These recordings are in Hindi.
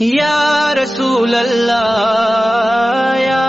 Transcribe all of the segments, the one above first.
या रसूल अल्लाह या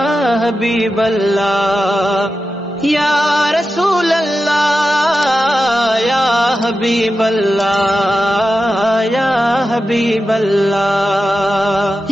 हबीब अल्लाह या रसूल अल्लाह या हबीब अल्लाह या हबीब अल्लाह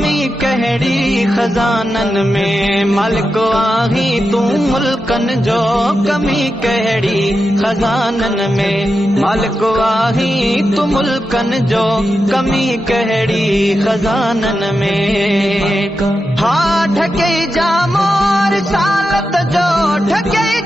कमी कहड़ी खज़ानन में। मालिक आही तूं मुल्कन जो कमी कहड़ी खज़ानन में। मालिक आही तूं मुल्कन जो कमी कहड़ी खज़ानन में। हा ढके जामो रिसालत जो जामो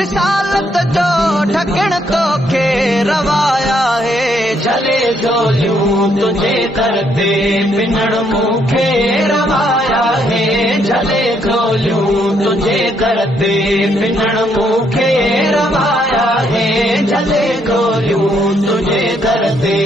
रिसालत जो ढकण तोखे रवाया है। जले जोलियूं तुझे करते पिनण मूंखे रवाया है। जले जोलियूं तुझे करते पिनण मूंखे रवाया है। जले गोलियूं तुझे करते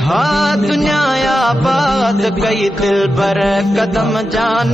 हा दुनिया आबाद कई दिल पर, कदम जान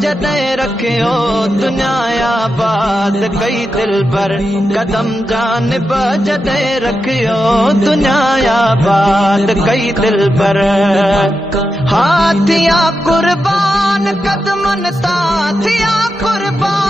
जॾहिं रखियो। दुनिया आबाद कई दिल पर, कदम जान जॾहिं रखियो। दुनिया आबाद कई दिल पर। हाथिया कुर्बान कदमन ता थिया कुर्बान।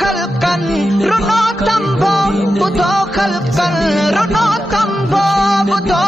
खलकन। रुनो थंभो ॿुधो खलकन। रुनो थंभो ॿुधो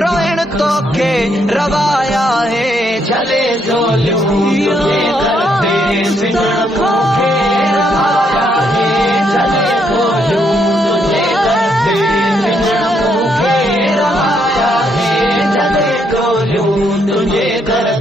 रोइण तोखे रवाया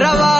trabajo.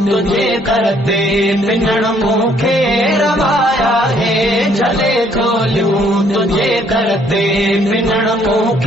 मूंखे है ते पिनण मूंखे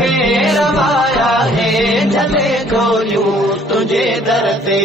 है तुंहिंजे दर ते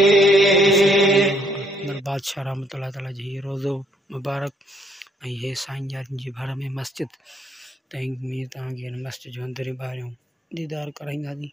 बादशाह रहमत ताला जी, रोज़ो मुबारक। ऐं हे साईं जन जी भर में मस्जिद। तंहिं में तव्हांखे हिन मस्जिद जो अंदरि ॿाहिरियों दीदार कराईंदासीं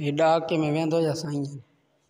हे डाक में वेंदो या साईं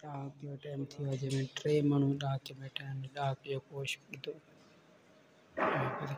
ॾाके जो टाइम थी वियो जंहिंमें टे माण्हू ॾाके में टाइम डाक जो कोश ॿुधो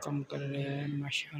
कमु करे रहिया आहिनि माशा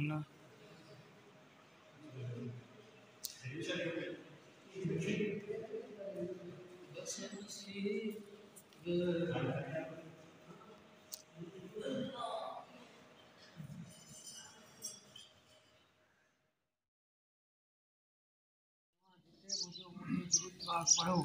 पढ़ो।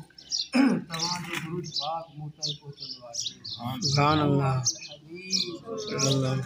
तव्हांजो गुरू पाक मूं ताईं पहुचंदो आहे सुभान अल्लाह। सल्लल्लाहु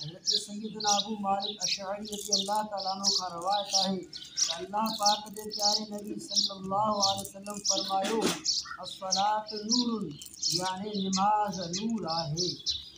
हज़रत सैयदना अबू मालिक अशअरी रज़ी अल्लाह ताला खां रवायत आहे त अल्लाह पाक जे प्यारे नबी सल्लल्लाहु अलैहि वसल्लम फरमायो अस्सलात नूरुन यानी नमाज़ नूर आहे।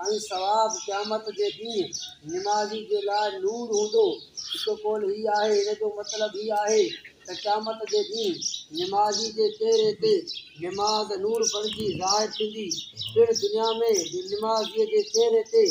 ऐं सवाब क़यामत जे ॾींहुं निमाज़ी जे लाइ नूर हूंदो। हिकु कौल हीअ आहे हिन जो मतिलबु हीअ आहे त क़यामत जे ॾींहुं निमाज़ी जे चेहरे ते निमाज़ नूर बणिजी ज़ाहिर थींदी। पिणु दुनिया में निमाज़ीअ जे चहिरे ते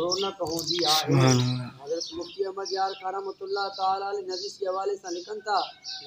रौनक हूंदी आहे। हज़रत मुफ्ती अहमद यार ताला नबीस के हवाले सां लिखनि था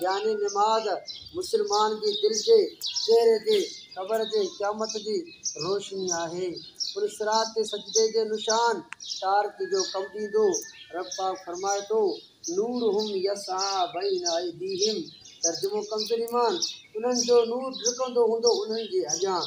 यानी निमाज़ मुस्लमान जी दिलि जे चहिरे ते क़बर जे क़यामत जी रोशनी आहे। उन सिरात ते सजदे जे निशान तारक जो कमु ॾींदो रब पाक फरमाए थो नूर हुम यसा बैन अयदीहिम। तर्जुमो कमज़ोर ईमान उन्हनि जो नूर ॾिकंदो हूंदो उन्हनि जे अॻियाँ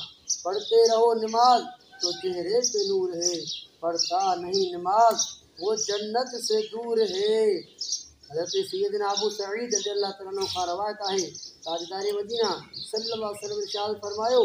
पढ़ते रहो निमाज़ तो चेहरे पे नूर है, पढ़ता नहीं नमाज़, वो जन्नत से दूर है। हज़रत सैयदना अबू सईद खां रवायत आहे ताजदार मदीना अलैहि वसल्लम इरशाद फरमायो,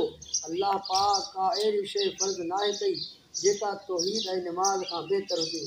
अल्लाह पाक का अहिड़ी शइ फ़र्ज़ नाहे कई जेका तौहीद ऐं निमाज़ खां बहितर हुजे।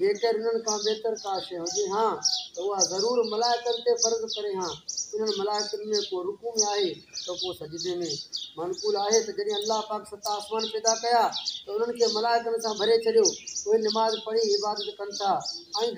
जेकर उन्हनि खां बहितर का शइ हुजे हा। त उहा ज़रूरु मलाइकनि ते फ़र्ज़ु करे हा उन्हनि मलाइकनि में को रुकू में आए तो को सजदे में मनकूल आहे त जॾहिं अलाह पाक सत आसमान पैदा कया त उन्हनि खे मलाइकनि सां भरे छॾियो उहे नमाज़ पढ़ी, इबादत कनि था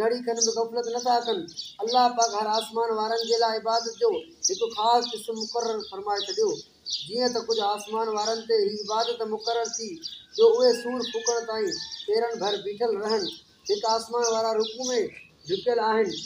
घड़ी खनि में गफ़लत नथा कन। अल्लाह पाक हर आसमान वारनि जे लाइ इबादत जो हिकु ख़ासि क़िस्म मुक़ररु फरमाए छॾियो। जीअं त कुझु आसमान वारनि ते ही इबादत मुक़ररु थी, जो उहे सूर फूकण ताईं पेरनि भर बीठल रहनि। हिकु आसमान वारा रुकू में झुकियल आहिनि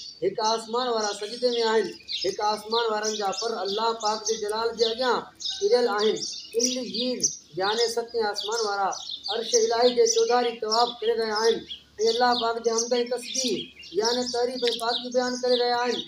आसमान वारा सजदे में आहिनि हिकु आसमान वारनि जा पर अलाह पाक जे जलाल जे अॻियाँ किरियल आहिनि। इल जीर याने सते आसमान वारा अर्श इलाही जे चौधारी तवाब करे रहिया आहिनि। ऐं अलाह पाक जे हमद ऐं तस्दीर याने तारीफ़ ऐं पाकी बयानु करे रहिया आहिनि।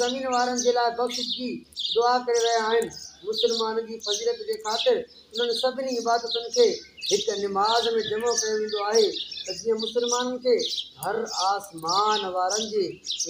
ज़मीन वारनि जे लाइ बख़्शिश जी दुआ करे रहिया आहिनि। मुस्लमान जी फज़ीलत जे ख़ातिर उन्हनि सभिनी इबादतुनि खे हिकु निमाज़ में जमो कयो वेंदो आहे। त जीअं मुस्लमाननि खे हर आसमान वारनि जे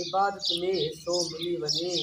इबादत में हिसो मिली वञे।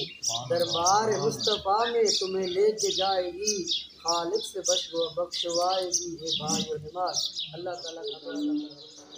दरबार मुस्तफ़ा में तुम्हें लेके जाएगी। खालिक से बख्शो बख्शवाएगी हे भाइयों नमाज़। अल्लाह ताला का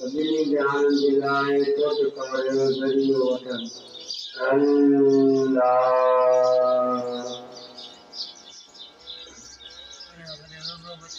सभिनी दिलाए तो करो जरियो वतन